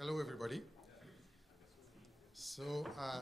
Hello, everybody. So uh,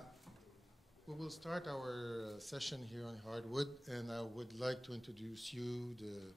we will start our uh, session here on hardwood, and I would like to introduce you the,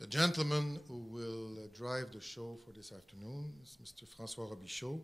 the gentleman who will uh, drive the show for this afternoon. It's Mr. François Robichaud,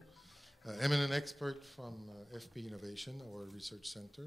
uh, eminent expert from uh, FP Innovation, our research center.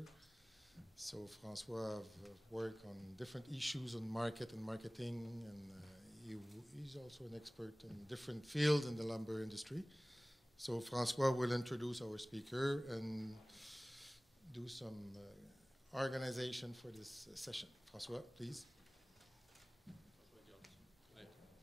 So François have uh, worked on different issues on market and marketing, and uh, he, he's also an expert in different fields in the lumber industry. So François will introduce our speaker and do some uh, organization for this uh, session. François, please.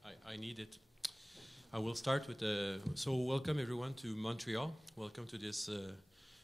I, I need it. I will start with the. So, welcome everyone to Montreal. Welcome to this uh,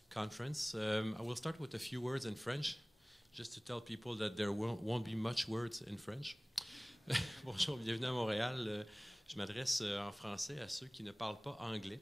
conference. Um, I will start with a few words in French, just to tell people that there won't, won't be much words in French. Bonjour, bienvenue à Montréal. Euh, je m'adresse euh, en français à ceux qui ne parlent pas anglais.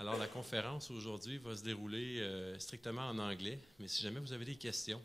Alors, la conférence aujourd'hui va se dérouler euh, strictement en anglais, mais si jamais vous avez des questions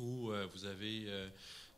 ou euh, vous avez euh,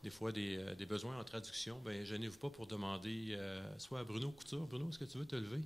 des fois des, besoins en traduction, ben gênez-vous pas pour demander soit à Bruno Couture. Bruno, est-ce que tu veux te lever?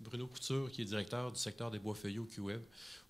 Bruno Couture, qui est directeur du secteur des bois feuillés au QWeb,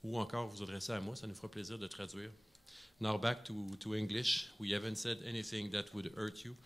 ou encore vous adresser à moi, ça nous fera plaisir de traduire. Now back to, to English. We haven't said anything that would hurt you.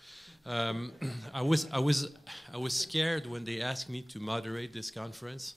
Um, I was I was I was scared when they asked me to moderate this conference.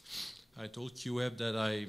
I told QWeb that I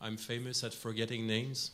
I'm famous at forgetting names,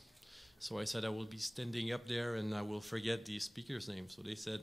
so I said I will be standing up there and I will forget the speaker's name. So they said,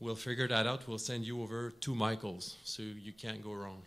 "We'll figure that out. We'll send you over two Michaels, so you can't go wrong."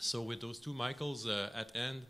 So with those two Michaels uh, at end.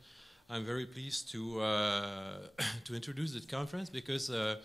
I'm very pleased to, uh, to introduce this conference because uh,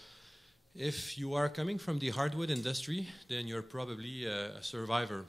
if you are coming from the hardwood industry, then you're probably a, a survivor.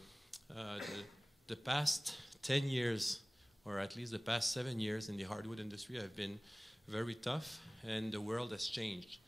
Uh, the, the, past 10 years, or at least the past seven years in the hardwood industry, have been very tough, and the world has changed.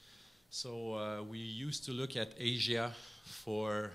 So uh, we used to look at Asia for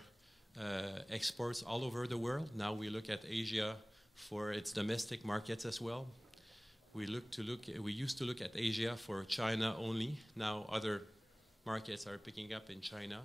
uh, exports all over the world. Now we look at Asia for its domestic markets as well we look to look we used to look at Asia for China only. Now other markets are picking up in China.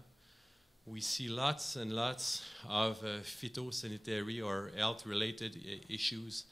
We see lots and lots of uh, phytosanitary or health-related issues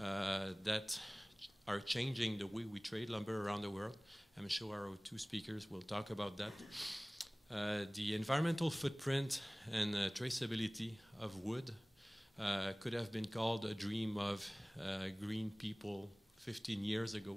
uh, that are changing the way we trade lumber around the world. I'm sure our two speakers will talk about that. Uh, the environmental footprint and uh, traceability of wood uh, could have been called a dream of uh, green people 15 years ago.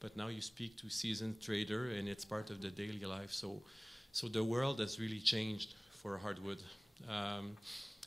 But now you speak to seasoned trader, and it's part of the daily life. So, so the world has really changed for hardwood. Um,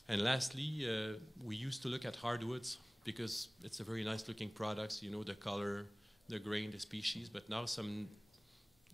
and lastly, uh, we used to look at hardwoods because it's a very nice looking product. You know the color, the grain, the species. But now some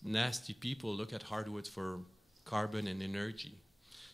nasty people look at hardwoods for carbon and energy.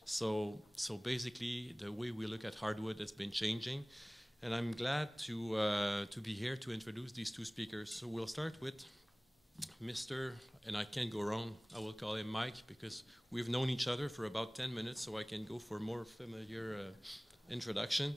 So, so basically, the way we look at hardwood has been changing. And I'm glad to, uh, to be here to introduce these two speakers. So we'll start with Mr. and I can't go wrong, I will call him Mike because we've known each other for about 10 minutes, so I can go for a more familiar uh, introduction.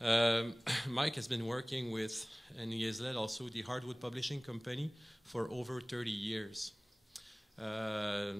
Um, Mike has been working with, and he has led also the Hardwood Publishing Company for over 30 years. Uh,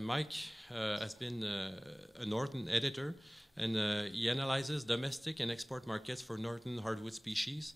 Mike uh, has been uh, a Norton editor and uh, he analyzes domestic and export markets for northern hardwood species,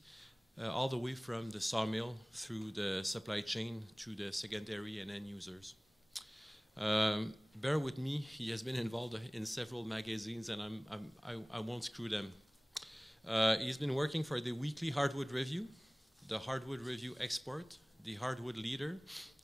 uh, all the way from the sawmill through the supply chain to the secondary and end users. Um, bear with me, he has been involved in several magazines, and I'm, I'm, I, I won't screw them. Uh, he's been working for the Weekly Hardwood Review, the Hardwood Review Export, the Hardwood Leader,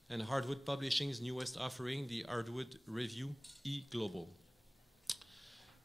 and Hardwood Publishing's newest offering, the Hardwood Review E Global.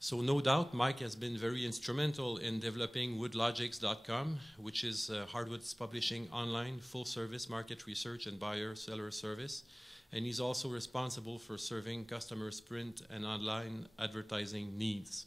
So no doubt, Mike has been very instrumental in developing woodlogics.com, which is uh, Hardwood's publishing online full-service market research and buyer-seller service. And he's also responsible for serving customers' print and online advertising needs.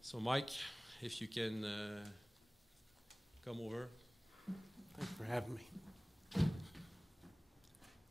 So Mike, if you can uh, come over. Thanks for having me.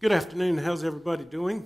Good afternoon. How's everybody doing?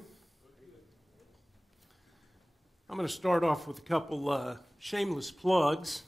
I'm going to start off with a couple uh, shameless plugs.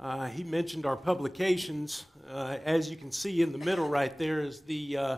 Uh, he mentioned our publications. Uh, as you can see in the middle right there is the uh,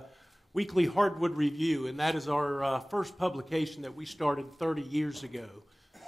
Weekly Hardwood Review, and that is our uh, first publication that we started 30 years ago.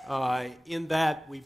Uh, in that, we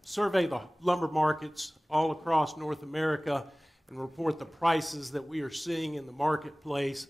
survey the lumber markets all across North America and report the prices that we are seeing in the marketplace.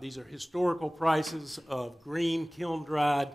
These are historical prices of green, kiln dried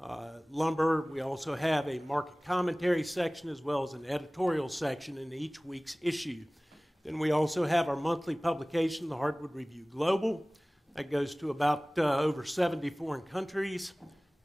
uh, lumber. We also have a market commentary section as well as an editorial section in each week's issue. Then we also have our monthly publication, the Hardwood Review Global. That goes to about uh, over 70 foreign countries.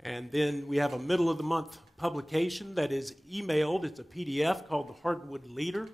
And then we have a middle of the month publication that is emailed. It's a PDF called the Hardwood Leader.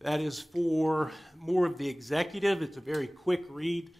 That is for more of the executive. It's a very quick read,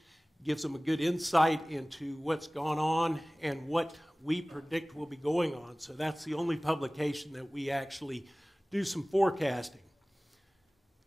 gives them a good insight into what's gone on and what we predict will be going on. So that's the only publication that we actually do some forecasting.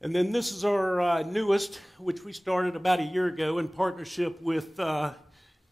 And then this is our uh, newest, which we started about a year ago in partnership with uh,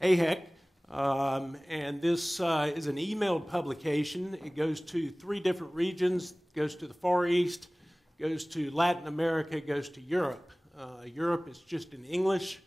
AHEC. Um, and this uh, is an emailed publication. It goes to three different regions, goes to the Far East, goes to Latin America, goes to Europe. Uh, Europe is just in English.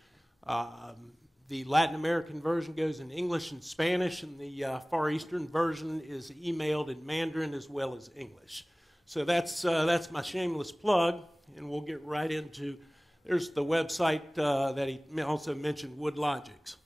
Um, the Latin American version goes in English and Spanish, and the uh, Far Eastern version is emailed in Mandarin as well as English. So that's, uh, that's my shameless plug and we'll get right into. There's the website uh, that he also mentioned, WoodLogix.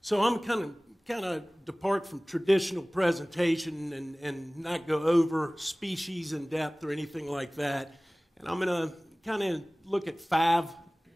So I'm kind of kind of depart from traditional presentation and, and not go over species in depth or anything like that. And I'm going to kind of look at five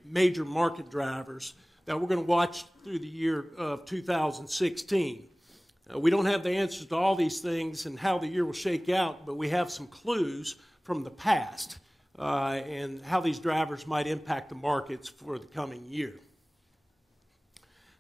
major market drivers that we're going to watch through the year of 2016. Uh, we don't have the answers to all these things and how the year will shake out, but we have some clues from the past uh, and how these drivers might impact the markets for the coming year.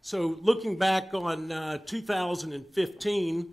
So, looking back on uh, 2015,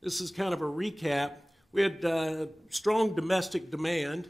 this is kind of a recap. We had uh, strong domestic demand.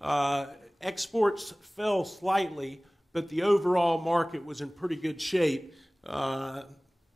Uh, exports fell slightly, but the overall market was in pretty good shape. Uh,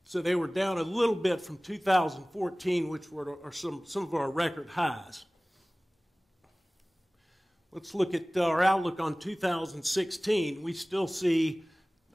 so they were down a little bit from 2014, which were some, some of our record highs. Let's look at our outlook on 2016. We still see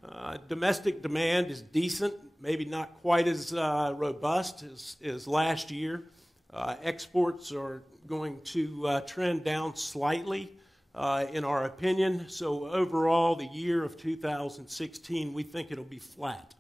uh, domestic demand is decent, maybe not quite as uh, robust as, as last year. Uh, exports are going to uh, trend down slightly, uh, in our opinion. So, overall, the year of 2016, we think it'll be flat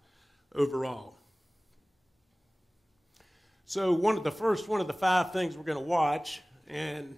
overall. So, one of the first, one of the five things we're going to watch, and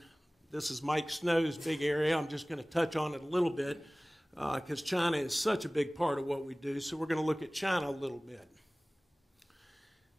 this is Mike Snow's big area. I'm just going to touch on it a little bit because uh, China is such a big part of what we do. So we're going to look at China a little bit.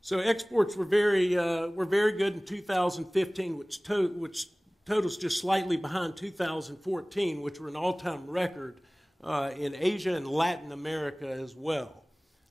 So exports were very uh, were very good in 2015, which to, which totals just slightly behind 2014, which were an all-time record uh, in Asia and Latin America as well.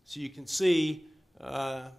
So you can see. Uh,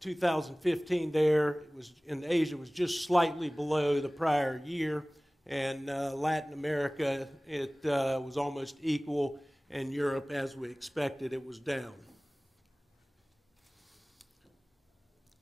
2015 there was in Asia was just slightly below the prior year and uh, Latin America, it uh, was almost equal, and Europe, as we expected, it was down.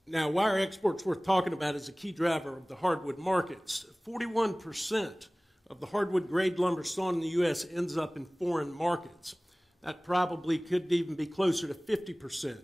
Now, why are exports worth talking about as a key driver of the hardwood markets? 41% of the hardwood grade lumber sawn in the U.S. ends up in foreign markets. That probably could even be closer to 50%.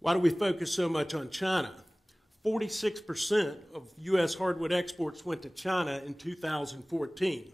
Why do we focus so much on China? 46% of U.S. hardwood exports went to China in 2014.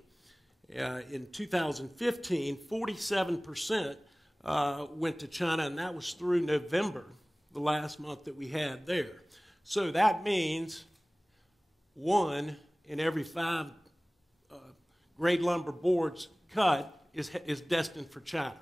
Uh, in 2015, 47% uh, went to China, and that was through November, the last month that we had there. So that means one in every five uh, grade lumber boards cut is, is destined for China.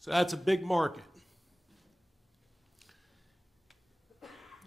So that's a big market.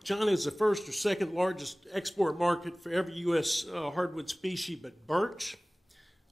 China is the first or second largest export market for every U.S. Uh, hardwood species but birch.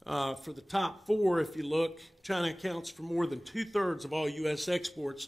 Uh, for the top four, if you look, China accounts for more than two thirds of all U.S. exports,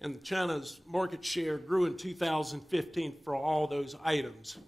and China's market share grew in 2015 for all those items.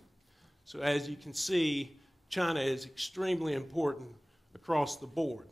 So, as you can see, China is extremely important across the board.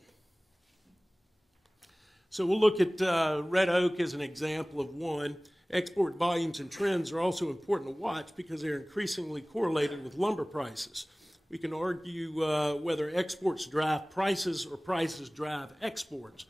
So, we'll look at uh, red oak as an example of one. Export volumes and trends are also important to watch because they're increasingly correlated with lumber prices. We can argue uh, whether exports drive prices or prices drive exports,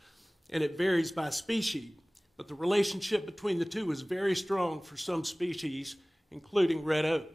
and it varies by species but the relationship between the two is very strong for some species, including red oak.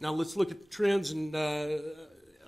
Now let's look at the trends in uh,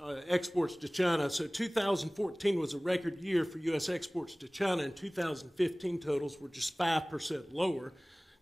uh, exports to China. So 2014 was a record year for U.S. exports to China, and 2015 totals were just 5% lower,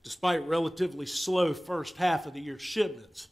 despite relatively slow first half of the year shipments.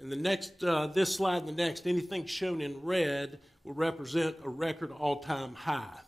In the next, uh, this slide and the next, anything shown in red will represent a record all-time high.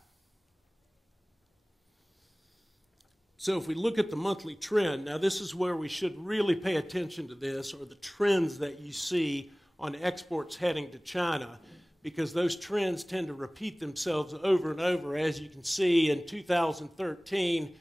So if we look at the monthly trend, now this is where we should really pay attention to this, or the trends that you see on exports heading to China, because those trends tend to repeat themselves over and over. As you can see in 2013,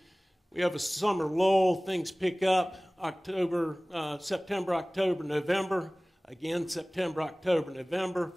we have a summer lull, things pick up October, uh, September, October, November, again September, October, November.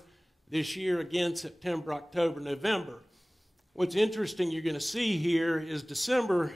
This year, again September, October, November. What's interesting you're going to see here is December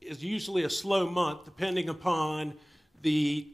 is usually a slow month depending upon the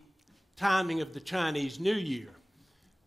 timing of the Chinese New Year.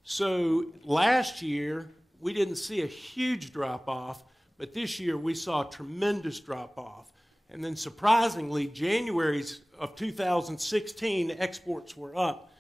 So last year, we didn't see a huge drop off, but this year we saw a tremendous drop off. And then surprisingly, January's of 2016 exports were up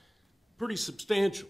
pretty substantial.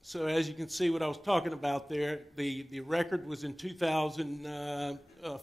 So as you can see what I was talking about there, the, the record was in 2014. Uh,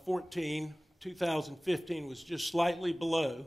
2015 was just slightly below.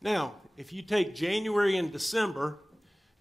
Now, if you take January and December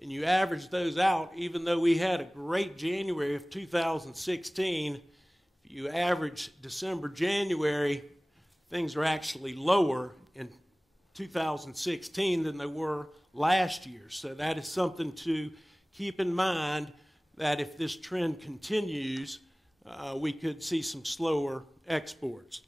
and you average those out, even though we had a great January of 2016, if you average December, January, things are actually lower in 2016 than they were last year. So that is something to keep in mind that if this trend continues, uh, we could see some slower exports.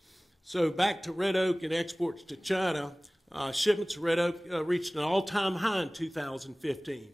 So back to red oak and exports to China, uh, shipments of red oak uh, reached an all-time high in 2015,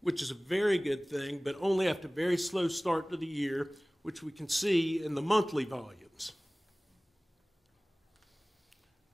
which is a very good thing, but only after a very slow start to the year, which we can see in the monthly volumes.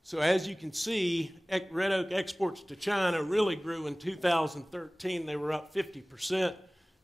So as you can see, red oak exports to China really grew in 2013. They were up 50 percent.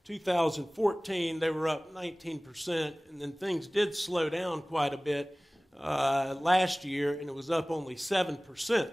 2014, they were up 19%, and then things did slow down quite a bit uh, last year, and it was up only 7%.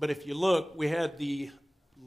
But if you look, we had the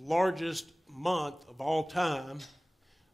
largest month of all time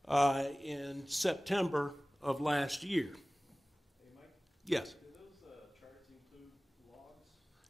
uh, in September of last year. Hey, Mike? Yes. Do those uh, charts include logs?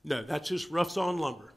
No, that's just rough sawn lumber.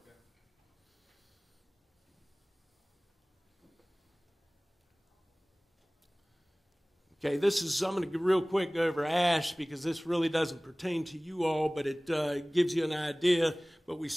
Okay, this is, I'm going to go real quick go over ash because this really doesn't pertain to you all, but it uh, gives you an idea. But we,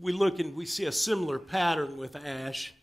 we look and we see a similar pattern with ash.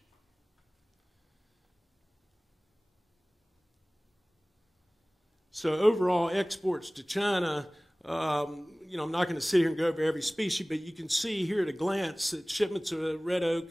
So overall exports to China, um, you know, I'm not going to sit here and go over every species, but you can see here at a glance that shipments of red oak,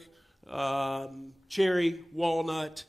um, cherry, walnut,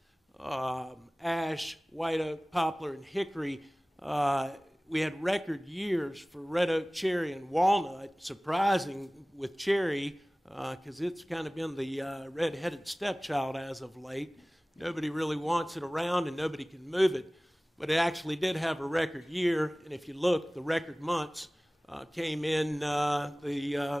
um, ash, white oak, poplar, and hickory, uh, we had record years for red oak, cherry, and walnut. Surprising with cherry, because uh, it's kind of been the uh, red-headed stepchild as of late. Nobody really wants it around, and nobody can move it. But it actually did have a record year, and if you look, the record months uh, came in uh, the uh,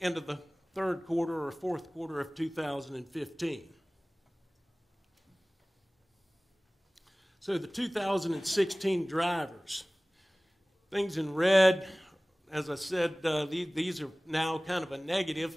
end of the third quarter or fourth quarter of 2015. So the 2016 drivers, things in red, as I said, uh, these, these, are now kind of a negative.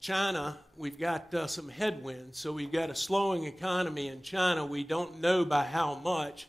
China, we've got uh, some headwinds. So we've got a slowing economy in China. We don't know by how much.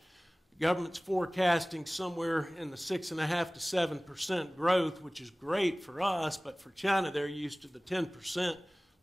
The government's forecasting somewhere in the six and a half to seven percent growth, which is great for us, but for China, they're used to the 10 percent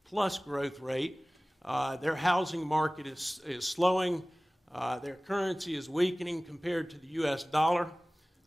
plus growth rate. Uh, their housing market is, is slowing. Uh, their currency is weakening compared to the U.S. dollar,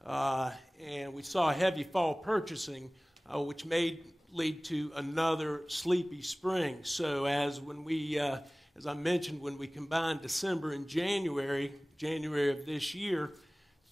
uh, and we saw heavy fall purchasing, uh, which may lead to another sleepy spring. So, as when we, uh, as I mentioned, when we combined December and January, January of this year,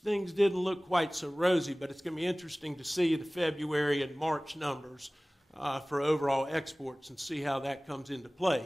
things didn't look quite so rosy. But it's going to be interesting to see the February and March numbers uh, for overall exports and see how that comes into play.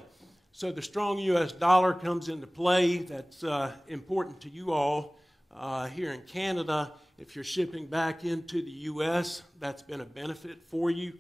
So the strong U.S. dollar comes into play. That's uh, important to you all uh, here in Canada. If you're shipping back into the U.S., that's been a benefit for you.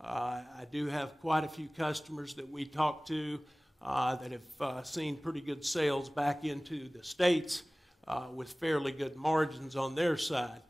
Uh, I do have quite a few customers that we talk to uh, that have uh, seen pretty good sales back into the States uh, with fairly good margins on their side.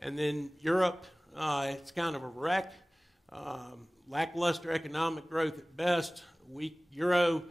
And then Europe, uh, it's kind of a wreck. Um, lackluster economic growth at best, weak euro,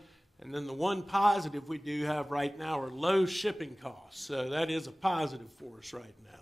and then the one positive we do have right now are low shipping costs. So that is a positive for us right now.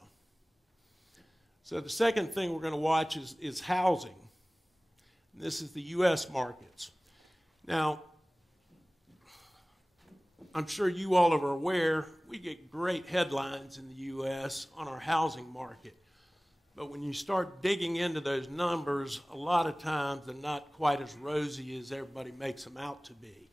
So the second thing we're going to watch is, is housing. This is the U.S. markets. Now, I'm sure you all are aware we get great headlines in the U.S. on our housing market. But when you start digging into those numbers, a lot of times they're not quite as rosy as everybody makes them out to be.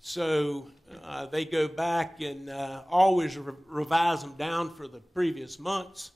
So uh, they go back and uh, always re- revise them down for the previous months.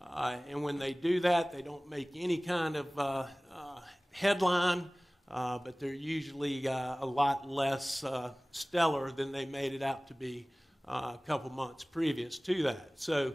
Uh, and when they do that, they don't make any kind of uh, uh, headline, uh, but they're usually a lot less stellar than they made it out to be a couple months previous to that. So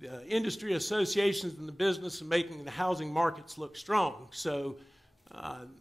the industry associations in the business of making the housing markets look strong. So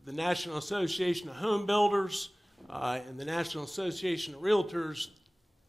the National Association of Home Builders, uh, and the National Association of Realtors,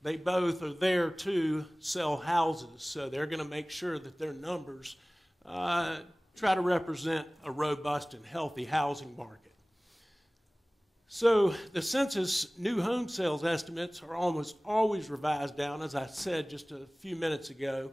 they both are there to sell houses. So they're going to make sure that their numbers uh, try to represent a robust and healthy housing market. So the census new home sales estimates are almost always revised down, as I said just a few minutes ago,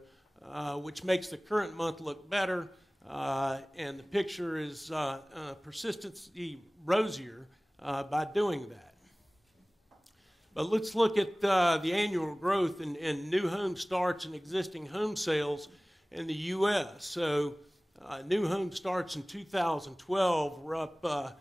uh, which makes the current month look better, uh, and the picture is uh, uh persistently rosier uh, by doing that. But let's look at uh, the annual growth in, in, new home starts and existing home sales in the U.S. So, uh, new home starts in 2012 were up uh,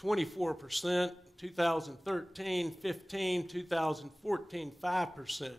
24%, uh, 2013, 15, 2014, 5%.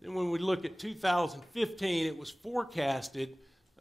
Then, when we look at 2015, it was forecasted.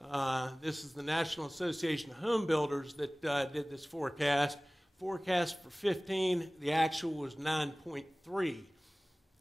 Uh, this is the National Association of Home Builders that uh, did this forecast forecast for 15, the actual was 9.3.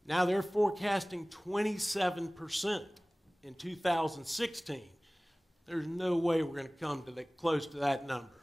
Now they're forecasting 27% in 2016. There's no way we're going to come to close to that number.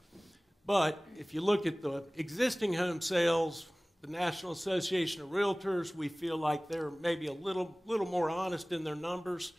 But if you look at the existing home sales, the National Association of Realtors, we feel like they're maybe a little, little more honest in their numbers.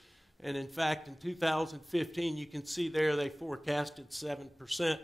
And in fact, in 2015, you can see there they forecasted 7%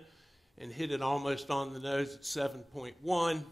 and hit it almost on the nose at 7.1.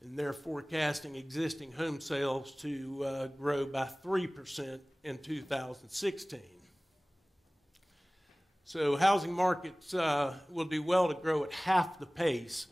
And they're forecasting existing home sales to uh, grow by 3% in 2016. So, housing markets uh, will do well to grow at half the pace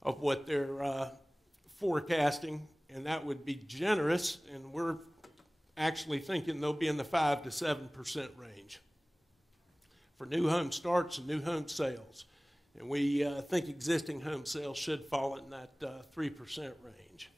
of what they're uh, forecasting, and that would be generous. And we're actually thinking they'll be in the 5 to 7% range for new home starts and new home sales. And we uh, think existing home sales should fall in that uh, 3% range.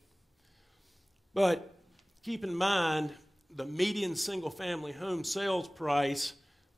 But keep in mind, the median single family home sales price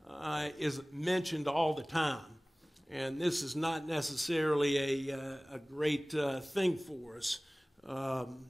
uh, is mentioned all the time. And this is not necessarily a, uh, a great uh, thing for us. Um,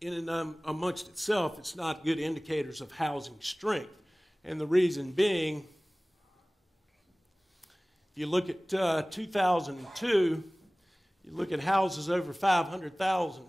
in and um, amongst itself, it's not good indicators of housing strength. And the reason being, if you look at uh, 2002, you look at houses over 500,000,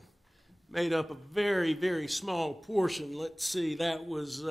made up a very, very small portion. Let's see, that was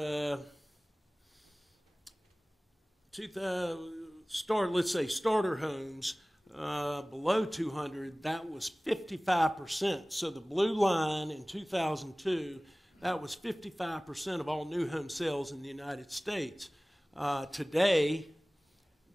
2000, start, let's say starter homes uh, below 200, that was 55%. So the blue line in 2002, that was 55% of all new home sales in the United States. Uh, today,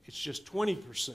it's just 20%.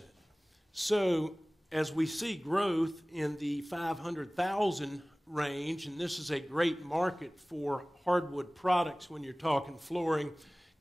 So as we see growth in the 500,000 range, and this is a great market for hardwood products when you're talking flooring,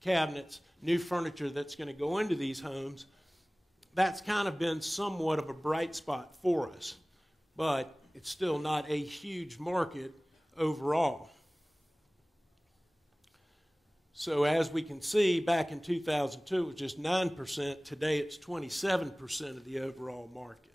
cabinets, new furniture that's going to go into these homes, that's kind of been somewhat of a bright spot for us. But it's still not a huge market overall. So as we can see, back in 2002, it was just 9%. Today, it's 27% of the overall market.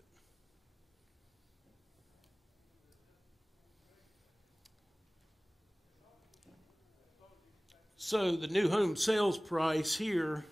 So the new home sales price here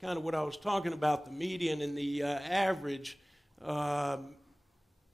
kind of what I was talking about, the median and the uh, average, um,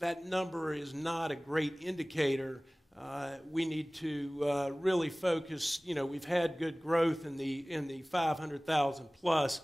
that number is not a great indicator. Uh, we need to uh, really focus. You know, we've had good growth in the in the 500,000 plus,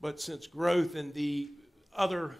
but since growth in the other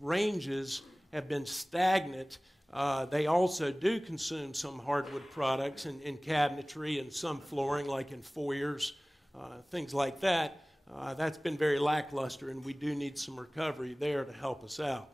ranges have been stagnant, uh, they also do consume some hardwood products in, in cabinetry and some flooring, like in foyers, uh, things like that. Uh, that's been very lackluster, and we do need some recovery there to help us out.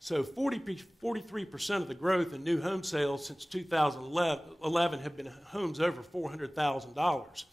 So 40, 43% of the growth in new home sales since 2011 have been homes over $400,000.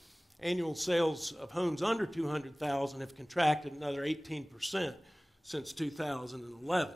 Annual sales of homes under 200,000 have contracted another 18% since 2011.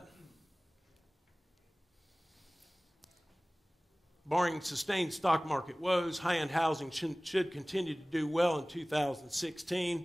Barring sustained stock market woes, high end housing should, should, continue to do well in 2016.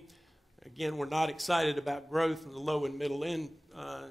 Again, we're not excited about growth in the low and middle end, uh,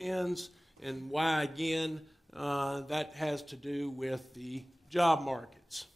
ends, and why, again, uh, that has to do with the job markets.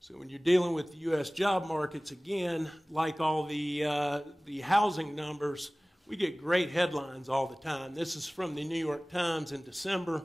So when you're dealing with the U.S. job markets, again, like all the, uh, the housing numbers, we get great headlines all the time. This is from the New York Times in December.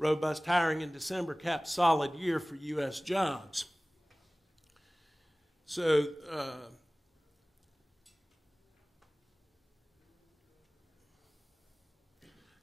Robust hiring in December capped solid year for U.S. jobs. So, uh,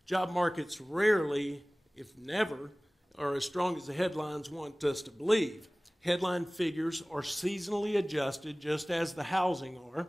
job markets rarely, if never, are as strong as the headlines want us to believe. Headline figures are seasonally adjusted, just as the housing are,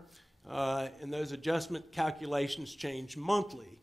uh, and those adjustment calculations change monthly.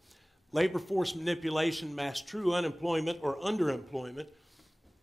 Labor force manipulation masks true unemployment or underemployment.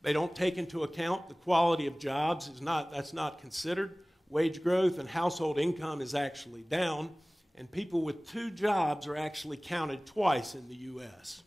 They don't take into account the quality of jobs is not that's not considered. Wage growth and household income is actually down and people with two jobs are actually counted twice in the U.S.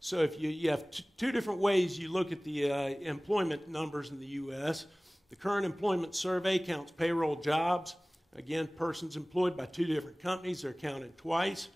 So if you, you have two different ways you look at the uh, employment numbers in the U.S., the current employment survey counts payroll jobs. Again, persons employed by two different companies are counted twice,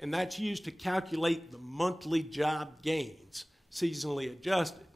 and that's used to calculate the monthly job gains, seasonally adjusted.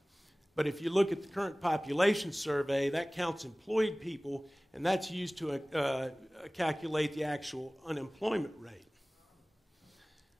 But if you look at the current population survey, that counts employed people, and that's used to uh, calculate the actual unemployment rate.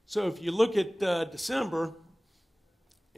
So if you look at uh, December,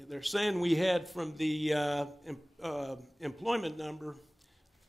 they're saying we had from the uh, em, uh, employment number,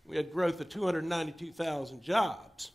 we had growth of 292,000 jobs.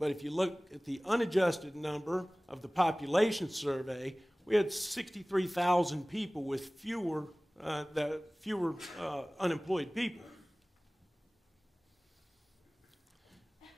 But if you look at the unadjusted number of the population survey, we had 63,000 people with fewer, uh, the, fewer uh, unemployed people.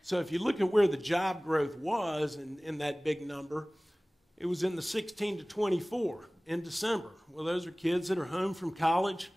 So if you look at where the job growth was in, in that big number, it was in the 16 to 24 in December. Well, those are kids that are home from college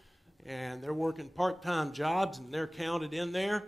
and they're working part time jobs and they're counted in there.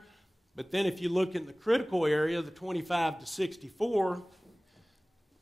But then if you look in the critical area, the 25 to 64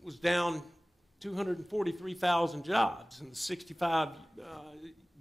was down 243,000 jobs. And the 65 uh,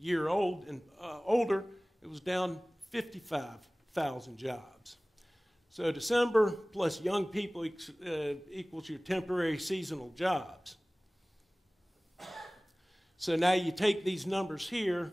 year old and uh, older, it was down 55,000 jobs. So December plus young people uh, equals your temporary seasonal jobs. So now you take these numbers here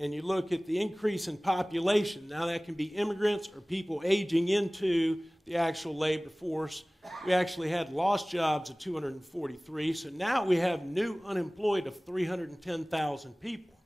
and you look at the increase in population. Now that can be immigrants or people aging into the actual labor force. We actually had lost jobs of 243. So now we have new unemployed of 310,000 people.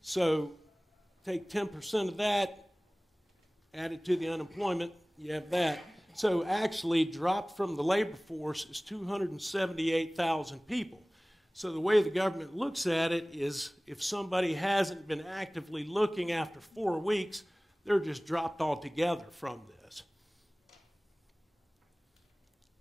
So take 10% of that, add it to the unemployment, you have that. So actually, dropped from the labor force is 278,000 people. So the way the government looks at it is if somebody hasn't been actively looking after four weeks, they're just dropped altogether from this.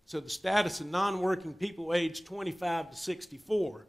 So the status of non working people aged 25 to 64.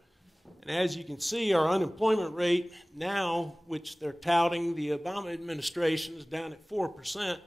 And as you can see, our unemployment rate now, which they're touting, the Obama administration is down at 4%.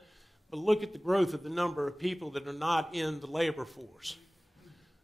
But look at the growth of the number of people that are not in the labor force.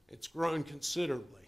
It's grown considerably.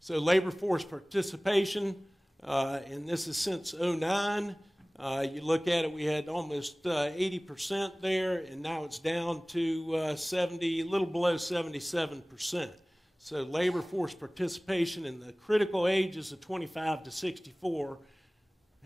So, labor force participation, uh, and this is since 09. Uh, you look at it, we had almost uh, 80% there, and now it's down to uh, 70, a little below 77%. So labor force participation in the critical ages of 25 to 64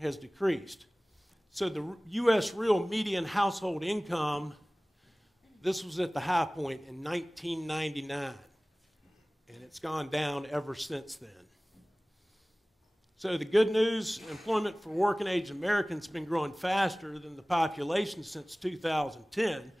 has decreased. So the U.S. real median household income, this was at the high point in 1999, and it's gone down ever since then. So the good news, employment for working age Americans has been growing faster than the population since 2010,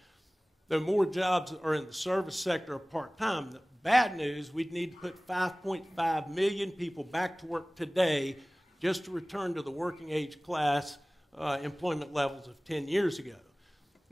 though more jobs are in the service sector or part-time. The bad news, we'd need to put 5.5 million people back to work today just to return to the working age class uh, employment levels of 10 years ago.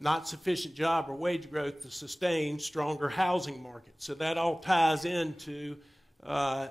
Not sufficient job or wage growth to sustain stronger housing markets. So that all ties into uh,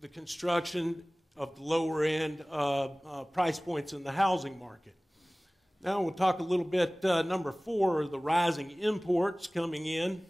the construction of the lower end uh, uh, price points in the housing market. Now we'll talk a little bit. Uh, number four, the rising imports coming in.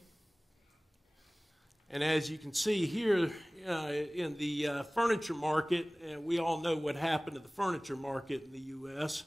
And as you can see here uh, in the uh, furniture market, and we all know what happened to the furniture market in the U.S.,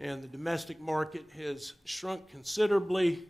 and the domestic market has shrunk considerably.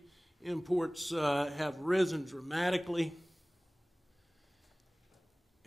Imports uh, have risen dramatically.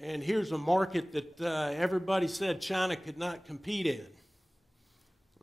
And here's a market that uh, everybody said China could not compete in.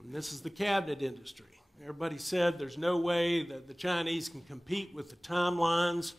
And this is the cabinet industry. Everybody said there's no way that the Chinese can compete with the timelines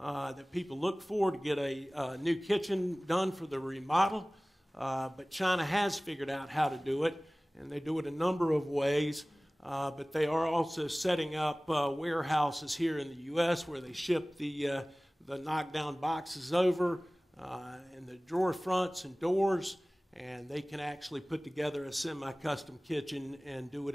uh, that people look for to get a, a new kitchen done for the remodel. Uh, but China has figured out how to do it, and they do it a number of ways. Uh, but they are also setting up uh, warehouses here in the U.S. where they ship the, uh, the knockdown boxes over uh, and the drawer fronts and doors, and they can actually put together a semi-custom kitchen and do it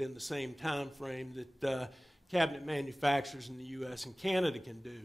in the same time frame that uh, cabinet manufacturers in the U.S. and Canada can do.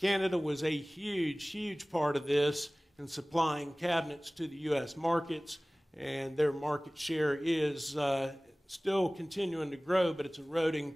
Canada was a huge, huge part of this in supplying cabinets to the U.S. markets, and their market share is uh, still continuing to grow, but it's eroding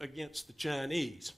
against the Chinese.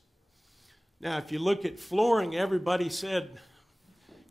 Now, if you look at flooring, everybody said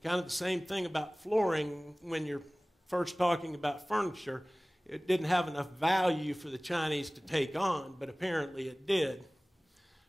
kind of the same thing about flooring when you're first talking about furniture. It didn't have enough value for the Chinese to take on, but apparently it did.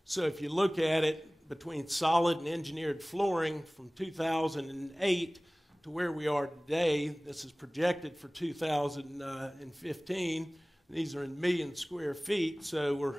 So if you look at it between solid and engineered flooring from 2008 to where we are today, this is projected for 2015. These are in million square feet, so we're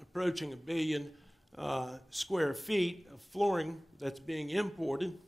approaching a billion uh, square feet of flooring that's being imported.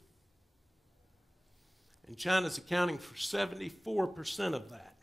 And China's accounting for 74% of that.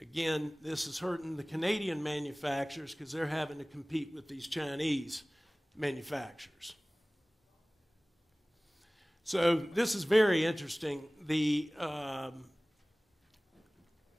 Again, this is hurting the Canadian manufacturers because they're having to compete with these Chinese manufacturers. So, this is very interesting. The um,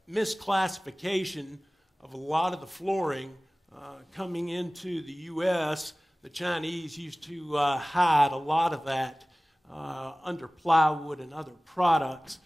misclassification of a lot of the flooring uh, coming into the U.S., the Chinese used to uh, hide a lot of that uh, under plywood and other products.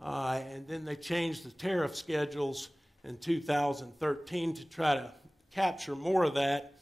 Uh, and then they changed the tariff schedules in 2013 to try to capture more of that.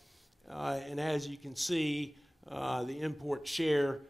Uh, and as you can see, uh, the import share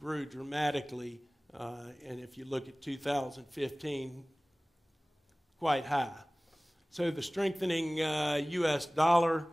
grew dramatically. Uh, and if you look at 2015, quite high. So the strengthening U.S. dollar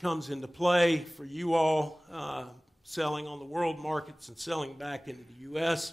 comes into play for you all selling on the world markets and selling back into the U.S.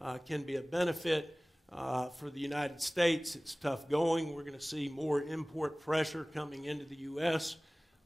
Uh, can be a benefit. Uh, for the United States, it's tough going. We're going to see more import pressure coming into the U.S.,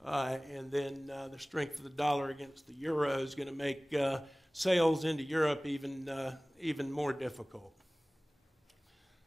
uh, and then uh, the strength of the dollar against the euro is going to make uh, sales into Europe even, uh, even more difficult.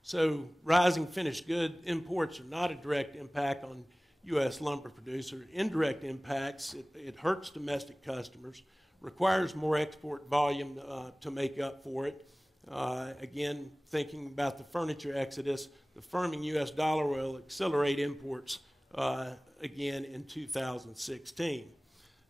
So, rising finished good imports are not a direct impact on U.S. lumber producer. Indirect impacts, it, it hurts domestic customers requires more export volume uh, to make up for it. Uh, again, thinking about the furniture exodus, the firming U.S. dollar will accelerate imports uh, again in 2016.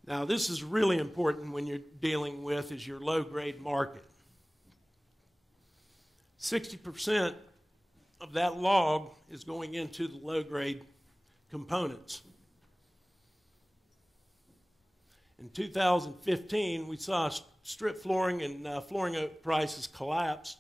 Now, this is really important when you're dealing with is your low-grade market. 60% of that log is going into the low-grade components. In 2015, we saw strip flooring and uh, flooring prices collapse.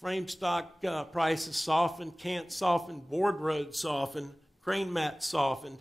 Frame stock uh, prices softened, cant softened, board road softened, crane mat softened.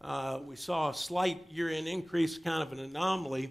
Uh, we saw a slight year end increase, kind of an anomaly.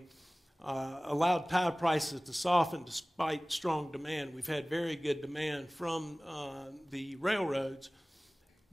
Uh, allowed tie prices to soften despite strong demand. We've had very good demand from uh, the railroads,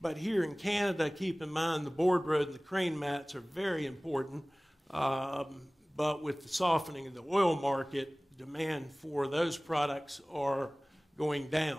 But here in Canada, keep in mind the board road and the crane mats are very important. Um, but with the softening of the oil market, demand for those products are going down.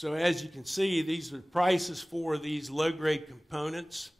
So as you can see, these are prices for these low-grade components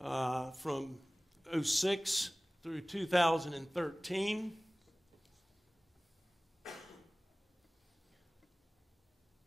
uh, from 06 through 2013.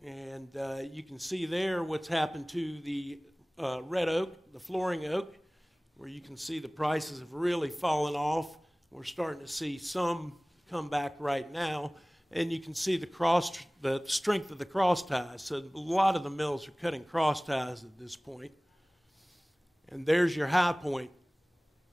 And uh, you can see there what's happened to the uh, red oak, the flooring oak, where you can see the prices have really fallen off. We're starting to see some come back right now. And you can see the cross, the strength of the cross ties. So a lot of the mills are cutting cross ties at this point. And there's your high point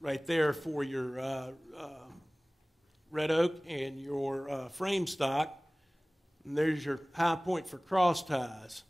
right there for your uh, uh, red oak and your uh, frame stock. And there's your high point for cross ties.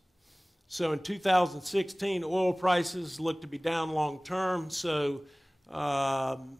So in 2016, oil prices look to be down long term. So um,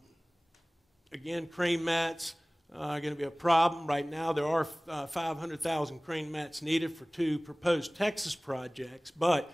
again, crane mats are going to be a problem. Right now, there are uh, 500,000 crane mats needed for two proposed Texas projects, but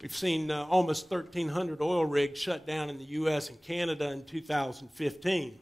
we've seen uh, almost 1,300 oil rigs shut down in the U.S. and Canada in 2015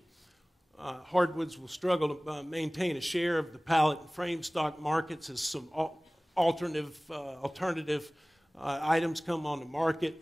uh, hardwoods will struggle to uh, maintain a share of the pallet and frame stock markets as some al- alternative, uh, alternative uh, items come on the market.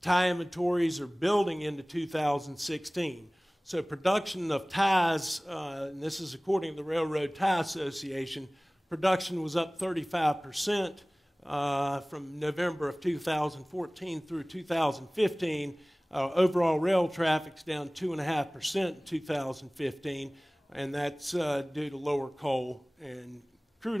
Tie inventories are building into 2016. So production of ties, uh, and this is according to the Railroad Tie Association, production was up 35 percent uh, from November of 2014 through 2015 uh, overall rail traffic's down 2.5% in 2015, and that's uh, due to lower coal and crude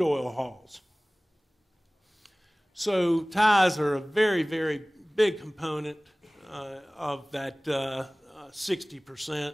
oil hauls. So, ties are a very, very big component uh, of that 60%. Uh,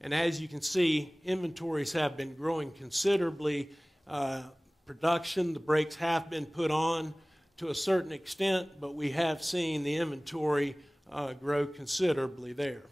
and as you can see, inventories have been growing considerably. Uh, production, the brakes have been put on to a certain extent, but we have seen the inventory uh, grow considerably there.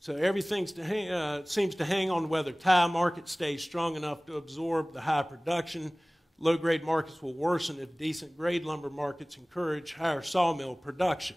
So everything uh, seems to hang on whether tie market stays strong enough to absorb the high production. Low grade markets will worsen if decent grade lumber markets encourage higher sawmill production.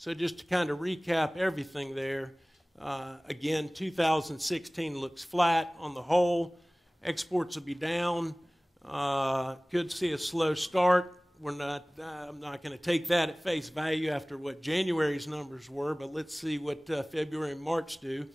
So just to kind of recap everything there, uh, again, 2016 looks flat on the whole. Exports will be down. Uh, could see a slow start we're not, uh, I'm not going to take that at face value after what January's numbers were, but let's see what uh, February and March do.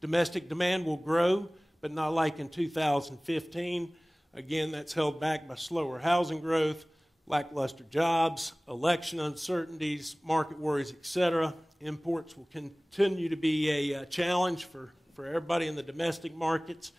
Domestic demand will grow, but not like in 2015. Again, that's held back by slower housing growth, lackluster jobs, election uncertainties, market worries, etc. Imports will continue to be a uh, challenge for, for everybody in the domestic markets,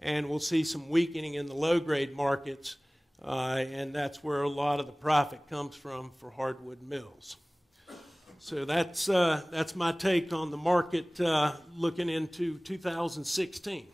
and we'll see some weakening in the low grade markets uh, and that's where a lot of the profit comes from for hardwood mills. So that's, uh, that's my take on the market uh, looking into 2016.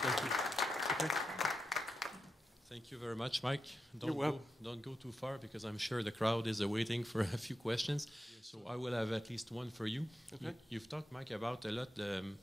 Thank you. Okay. Thank you very much, Mike. Don't go, don't go too far because I'm sure the crowd is waiting for a few questions. So I will have at least one for you. Okay. You have talked, Mike, about a lot um,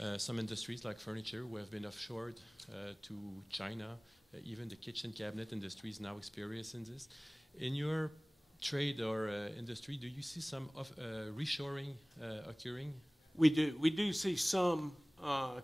uh, some industries like furniture who have been offshored uh, to China, uh, even the kitchen cabinet industry is now experiencing this. In your trade or industry, do you see some of, reshoring occurring? We do. We do see some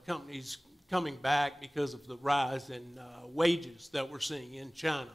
companies coming back because of the rise in uh, wages that we're seeing in China.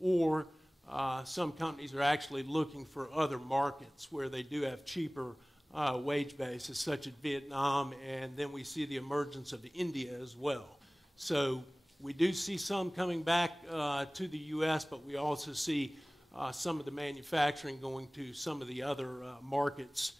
Or uh, some companies are actually looking for other markets where they do have cheaper uh, wage bases, such as Vietnam, and then we see the emergence of India as well. So we do see some coming back uh, to the U.S., but we also see uh, some of the manufacturing going to some of the other uh, markets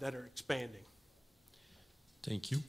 that are expanding. Thank you.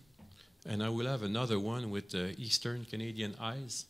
And I will have another one with the Eastern Canadian eyes.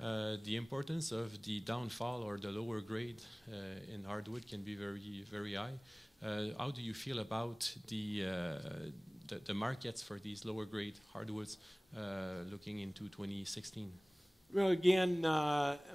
Uh, the importance of the downfall or the lower grade uh, in hardwood can be very, very high. Uh, how do you feel about the, uh, the, the, markets for these lower grade hardwoods uh, looking into 2016? Well, again,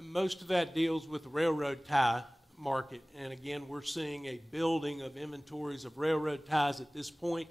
most of that deals with the railroad tie market. And again, we're seeing a building of inventories of railroad ties at this point.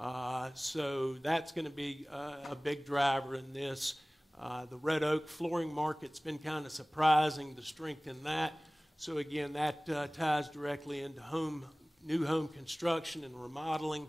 Uh, So that's going to be uh, a big driver in this. Uh, The red oak flooring market's been kind of surprising, the strength in that. So again, that uh, ties directly into home, new home construction and remodeling.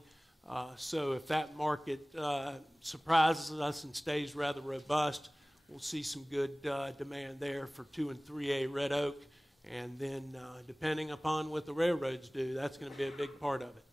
Uh, So if that market uh, surprises us and stays rather robust, we'll see some good demand there for two and three A red oak. And then depending upon what the railroads do, that's going to be a big part of it.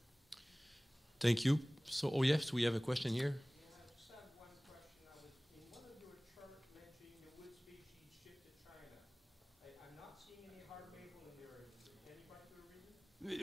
Thank you. So, oh yes, we have a question here.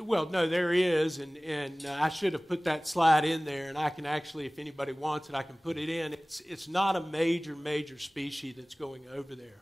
Well, no, there is, and, and uh, I should have put that slide in there, and I can actually, if anybody wants it, I can put it in. It's, it's not a major, major species that's going over there.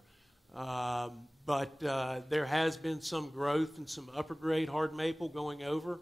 Um, but uh, there has been some growth and some upper grade hard maple going over.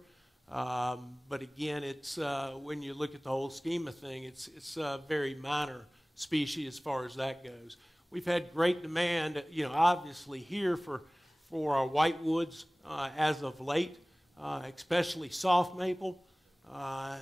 Um, but again, it's uh, when you look at the whole scheme of thing, it's it's a very minor species as far as that goes. We've had great demand, you know, obviously here for for our whitewoods uh, as of late, uh, especially soft maple. Uh,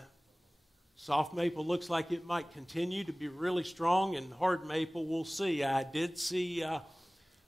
soft maple looks like it might continue to be really strong, and hard maple we'll see. I did see uh,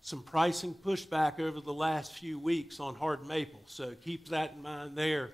some pricing pushback over the last few weeks on hard maple, so keep that in mind there.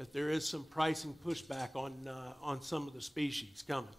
That there is some pricing pushback on uh, on some of the species coming.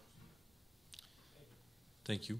Thank you.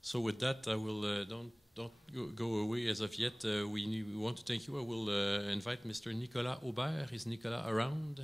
So with that, I will uh, don't don't go, go away as of yet. Uh, we, need- we want to thank you. I will uh, invite Mr. Nicolas Aubert. Is Nicolas around?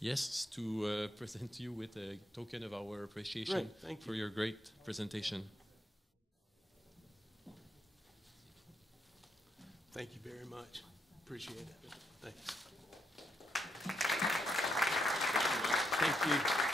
Yes, to uh, present to you with a token of our appreciation thank for your great presentation. Thank you very much. Appreciate it. Thanks. Thank you.